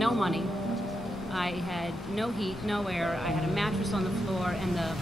no money. I had no heat, no air. I had a mattress on the floor, and the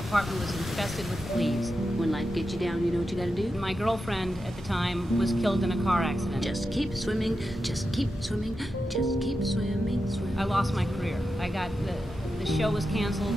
apartment was infested with fleas. When life gets you down, you know what you gotta do? My girlfriend at the time was killed in a car accident. Just keep swimming, just keep swimming, just keep swimming, swimming. I lost my career. I got the the show was canceled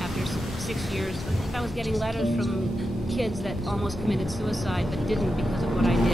after six years. I was getting letters from kids that almost committed suicide but didn't because of what I did.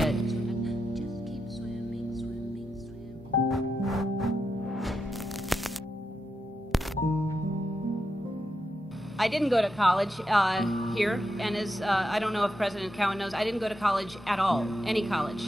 I didn't go to college uh, here, and as uh, I don't know if President Cowen knows, I didn't go to college at all, any college.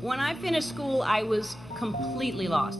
When I finished school, I was completely lost.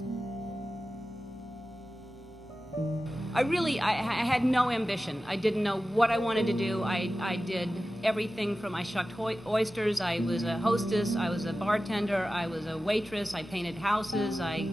I really, I, I had no ambition. I didn't know what I wanted to do. I, I did everything from I shucked oysters, I was a hostess, I was a bartender, I was a waitress, I painted houses, I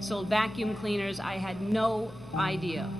sold vacuum cleaners. I had no idea.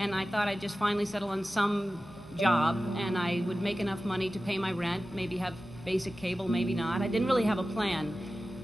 And I thought I'd just finally settle on some job and I would make enough money to pay my rent, maybe have basic cable, maybe not. I didn't really have a plan.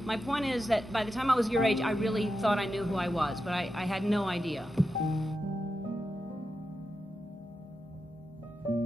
My point is that by the time I was your age, I really thought I knew who I was, but I, I had no idea.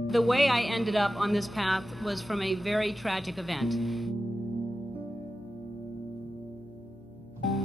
The way I ended up on this path was from a very tragic event.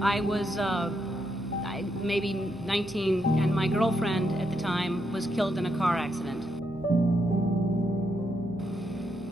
I was uh, Maybe 19, and my girlfriend at the time was killed in a car accident.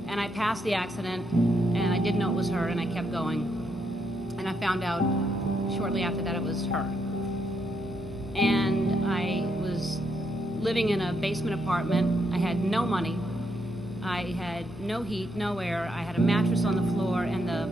And I passed the accident, and I didn't know it was her, and I kept going. And I found out shortly after that it was her. And I was living in a basement apartment. I had no money. I had no heat, no air. I had a mattress on the floor, and the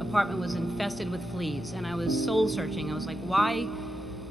apartment was infested with fleas. And I was soul searching. I was like, why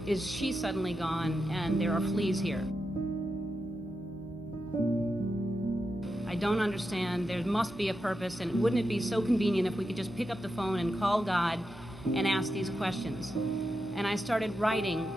is she suddenly gone and there are fleas here? I don't understand. There must be a purpose, and wouldn't it be so convenient if we could just pick up the phone and call God and ask these questions? And I started writing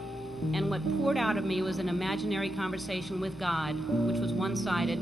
and what poured out of me was an imaginary conversation with God, which was one sided.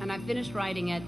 And I finished writing it,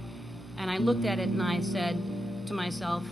and I looked at it and I said to myself,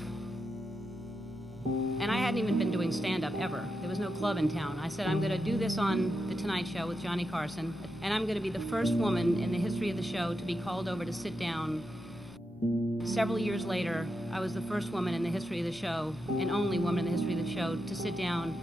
and I hadn't even been doing stand up ever. There was no club in town. I said, I'm going to do this on The Tonight Show with Johnny Carson, and I'm going to be the first woman in the history of the show to be called over to sit down. Several years later, I was the first woman in the history of the show, and only woman in the history of the show, to sit down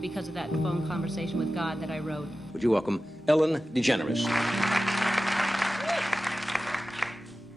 because of that phone conversation with God that I wrote. Would you welcome Ellen DeGeneres?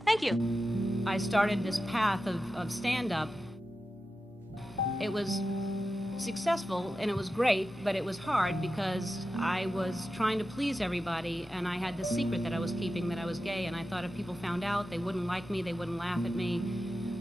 Thank you. I started this path of, of stand up. It was successful and it was great, but it was hard because I was trying to please everybody and I had this secret that I was keeping that I was gay and I thought if people found out they wouldn't like me, they wouldn't laugh at me.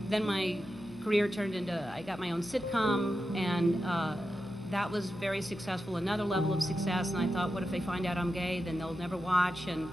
Then my career turned into I got my own sitcom and uh, that was very successful, another level of success. And I thought, what if they find out I'm gay? Then they'll never watch. And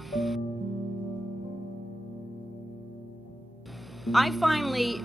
I finally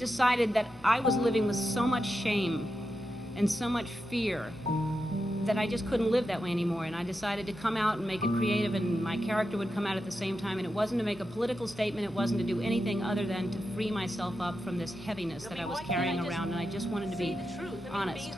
decided that I was living with so much shame and so much fear that I just couldn't live that way anymore. And I decided to come out and make it creative, and my character would come out at the same time. And it wasn't to make a political statement, it wasn't to do anything other than to free myself up from this heaviness that I was carrying around. And I just wanted to be honest.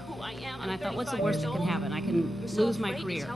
And I thought, what's the worst that can happen? I can lose my career.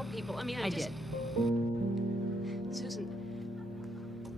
I did. Susan,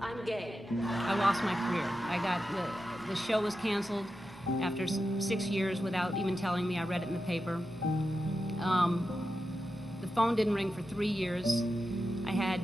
I'm gay. I lost my career. I got the, show was canceled after six years without even telling me. I read it in the paper. Um, the phone didn't ring for three years. I had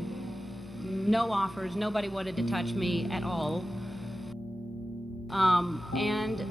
no offers. Nobody wanted to touch me at all. Um, and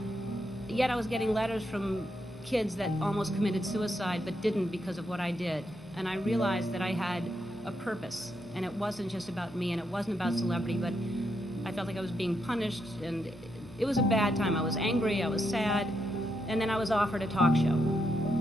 yet I was getting letters from kids that almost committed suicide but didn't because of what I did. And I realized that I had a purpose. And it wasn't just about me and it wasn't about celebrity, but I felt like I was being punished. And it was a bad time. I was angry, I was sad. And then I was offered a talk show.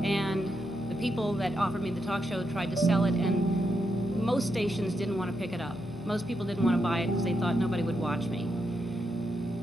And the people that offered me the talk show tried to sell it, and most stations didn't want to pick it up. Most people didn't want to buy it because they thought nobody would watch me.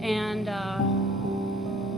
And uh,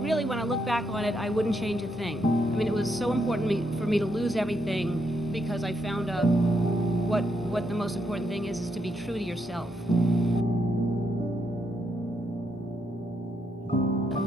really, when I look back on it, I wouldn't change a thing. I mean, it was so important for me to lose everything because I found out what, what the most important thing is, is to be true to yourself.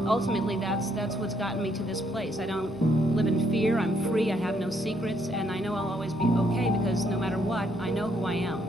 Ultimately, that's that's what's gotten me to this place. I don't live in fear. I'm free. I have no secrets, and I know I'll always be okay because no matter what, I know who I am.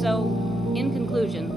So, in conclusion,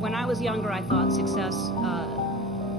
when I was younger, I thought success uh,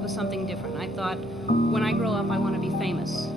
was something different. I thought when I grow up, I want to be famous.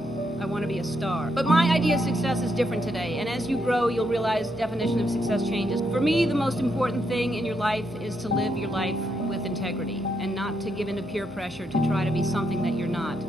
I want to be a star. But my idea of success is different today. And as you grow, you'll realize definition of success changes. For me, the most important thing in your life is to live your life with integrity and not to give in to peer pressure to try to be something that you're not.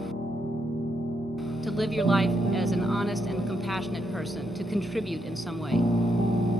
To live your life as an honest and compassionate person, to contribute in some way.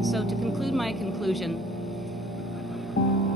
So to conclude my conclusion,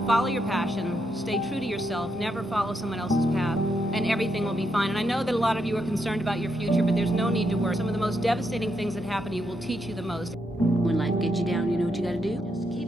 follow your passion, stay true to yourself, never follow someone else's path, and everything will be fine. And I know that a lot of you are concerned about your future, but there's no need to worry. Some of the most devastating things that happen to you will teach you the most. When life gets you down, you know what you gotta do?